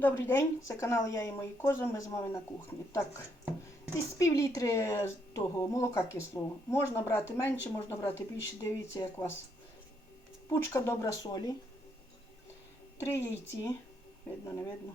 Добрий день, це канал Я і мої кози, ми з вами на кухні. Так, Із пів літри того молока кислого. Можна брати менше, можна брати більше. Дивіться, як у вас. Пучка добра солі. Три яйці. Видно, не видно.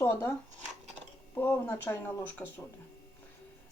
Сода. Повна чайна ложка соди.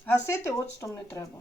Гасити оцтом не треба.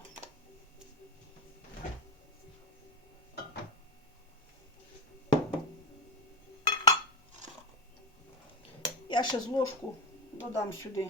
Я ще з ложку додам сюди.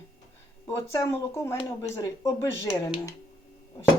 Бо це молоко в мене обезжирене. Ось.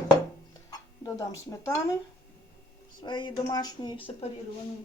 Додам сметани своєї домашньої сепарірованої.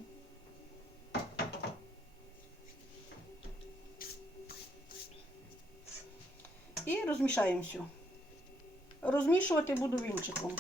І розмішаємо все. Розмішувати буду вінчиком.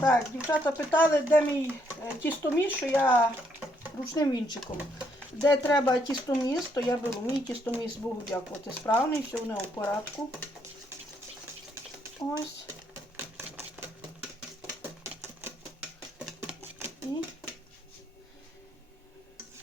Так, дівчата питали, де мій е, тістоміс, що я ручним вінчиком. Де треба тістоміс, то я беру. Мій тістоміс, Богу дякувати, справний, все в нього в порядку. Ось. І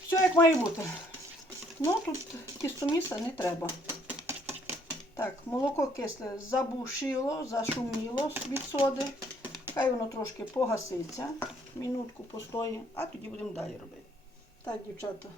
все як має бути. Ну, тут тістоміса не треба. Так, молоко кисле забушило, зашуміло від соди. Хай воно трошки погаситься, мінутку постоїть, а тоді будемо далі робити. Так, дівчата,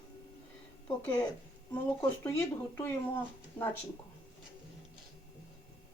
поки молоко стоїть, готуємо начинку.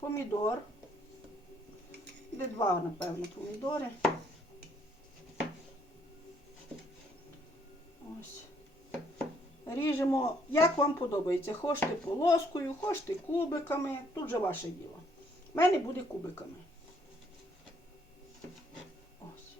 Помідор. Де два, напевно, помідори. Ось. Ріжемо, як вам подобається. Хочете полоскою, хочете кубиками. Тут же ваше діло. У мене буде кубиками. Ось.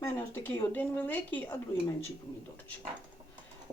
У мене ось такий один великий, а другий менший помідорчик.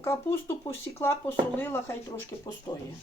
Капусту посікла, посолила, хай трошки постоє.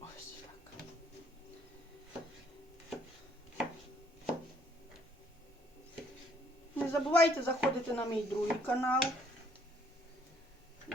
Ось так. Не забувайте заходити на мій другий канал.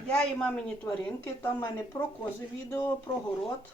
Я і мамині тваринки. Там в мене про кози відео, про город,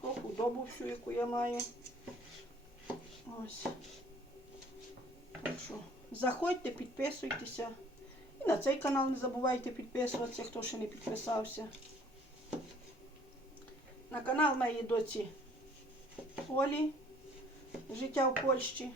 про худобу всю, яку я маю. Ось. Так що заходьте, підписуйтеся. І на цей канал не забувайте підписуватися, хто ще не підписався. На канал моєї доці Олі. Життя в Польщі.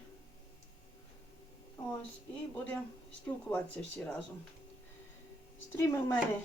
Ось, і будемо спілкуватися всі разом. Стріми в мене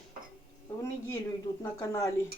в неділю йдуть на каналі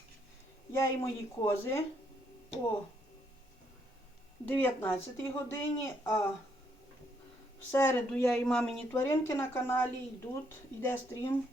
Я і мої кози о 19 годині, а в середу я і мамині тваринки на каналі йдуть, йде стрім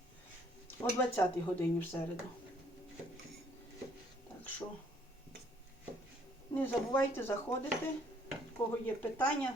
о 20 годині в середу. Так що не забувайте заходити. У кого є питання,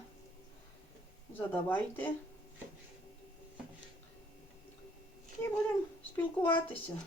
задавайте. І будемо спілкуватися.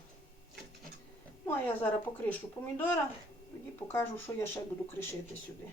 Ну, а я зараз покришу помідора, тоді покажу, що я ще буду кришити сюди.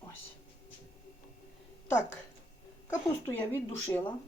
Ось. Так, капусту я віддушила.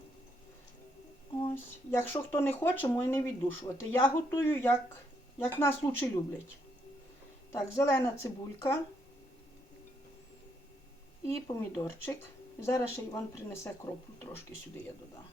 Ось. Якщо хто не хоче, може не віддушувати. Я готую, як, як нас лучше люблять. Так, зелена цибулька і помідорчик. Зараз ще Іван принесе кропу трошки сюди я додам.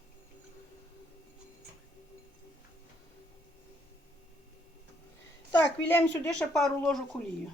Так, віляємо сюди ще пару ложок олію.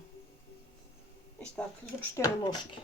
Ось так, за 4 ложки.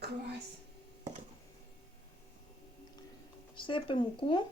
Клас. Сипемо муку.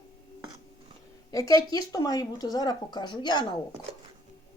Яке тісто має бути, зараз покажу. Я на око.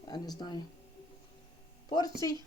Я не знаю. Порцій.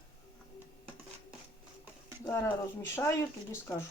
Зараз розмішаю, тоді скажу.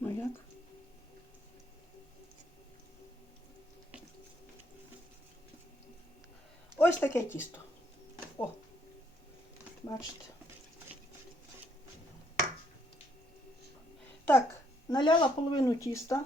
як. Ось таке тісто. О, бачите. Так, наляла половину тіста.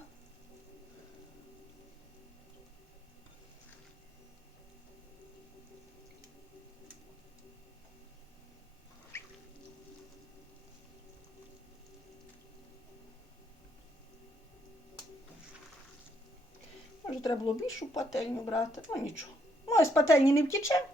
Може, треба було більшу пательню брати, ну нічого. З пательні не втіче.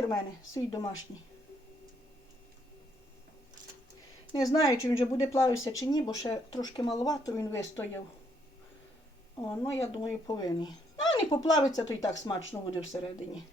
Сир мене, свій домашній. Не знаю, чи він вже буде плавився чи ні, бо ще трошки маловато він вистояв. О, ну я думаю, повинен. А не поплавиться, то і так смачно буде всередині.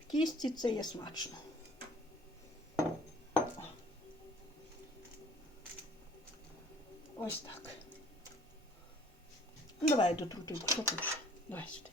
В тісті це є смачно. О. Ось так. Ну, Давай дотрутинку, що хочеш. Давай сюди.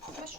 Хорошо.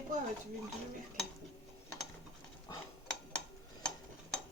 Має плавати, він дуже м'який.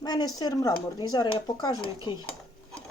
У мене сир мраморний. Зараз я покажу, який.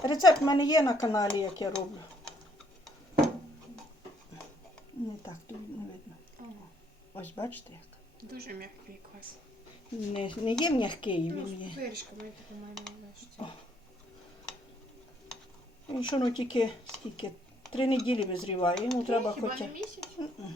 Рецепт в мене є на каналі, як я роблю. Не так, тут не видно. Ось бачите як. Дуже м'який клас. Не, не є м'який, Ну, він є. з я таку маю на увазі. Він що ну тільки скільки? Три неділі визріває. Йому треба Хіба хоча. не місяць? М-м.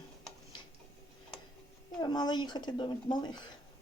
Я мала їхати до малих.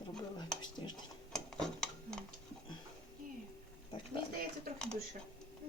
Робила якусь тиждень. Так, Мені так. здається, трохи більше.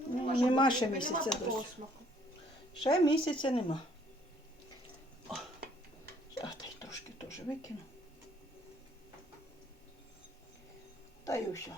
Ну, може нема бути, ще нема місяця такого досі. смаку. Ще місяця нема. О, я та й трошки теж викину. Та й все.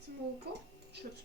Це молоко? Що це?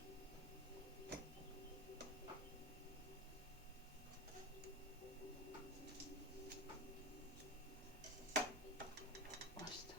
Ось так.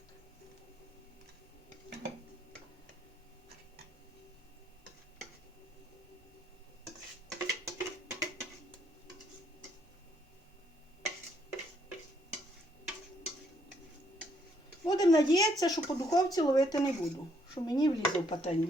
Будемо надіятися, що по духовці ловити не буду, що мені влізе в пательню.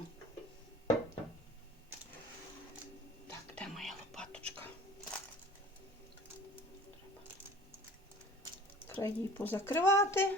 Так, де моя лопаточка? Треба краї позакривати.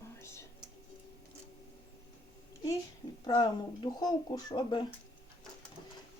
Ось. І відправимо в духовку, щоб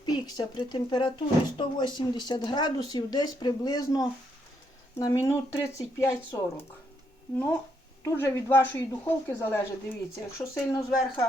пікся при температурі 180 градусів десь приблизно на минут 35-40. Ну, тут же від вашої духовки залежить, дивіться, якщо сильно зверху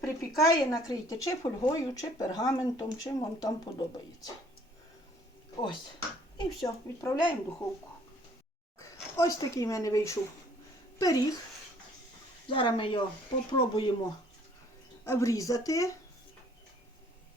припікає, накрийте чи фольгою, чи пергаментом, чим вам там подобається. Ось. І все, відправляємо в духовку. Ось такий в мене вийшов пиріг. Зараз ми його попробуємо врізати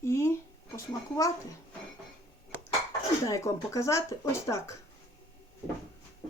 і посмакувати. Не знаю, як вам показати. Ось так.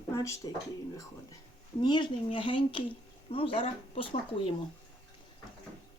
Бачите, який він виходить. Ніжний, м'ягенький. Ну, зараз посмакуємо.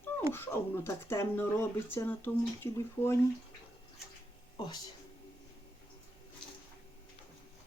Ну, що воно так темно робиться на тому телефоні? Ось.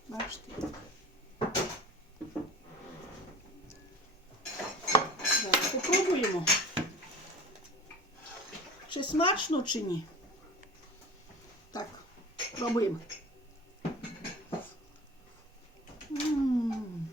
Бачите? Зараз попробуємо. Чи смачно, чи ні? Так, пробуємо. М.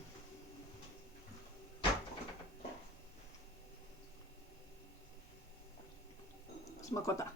Смакота.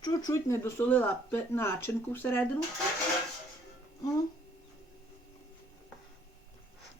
Чуть-чуть не досолила начинку всередину.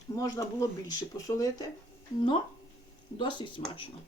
Можна було більше посолити, но Досить смачно.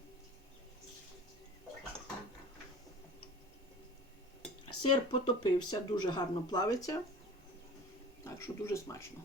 Сир потопився, дуже гарно плавиться. Так що дуже смачно.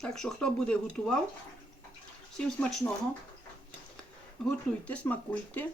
Так що, хто буде готував, всім смачного. Готуйте, смакуйте.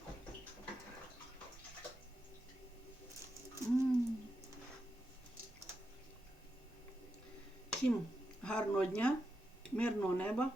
Всім гарного дня, мирного неба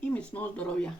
і міцного здоров'я.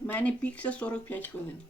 У мене пікся 45 хвилин.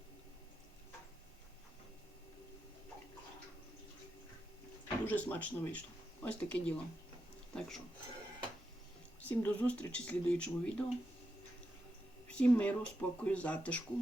Дуже смачно вийшло. Ось таке діло. Так що, всім до зустрічі в слідуючому відео. Всім миру, спокою, затишку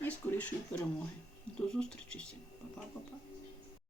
і скорішої перемоги. До зустрічі всім. Па-па-па-па.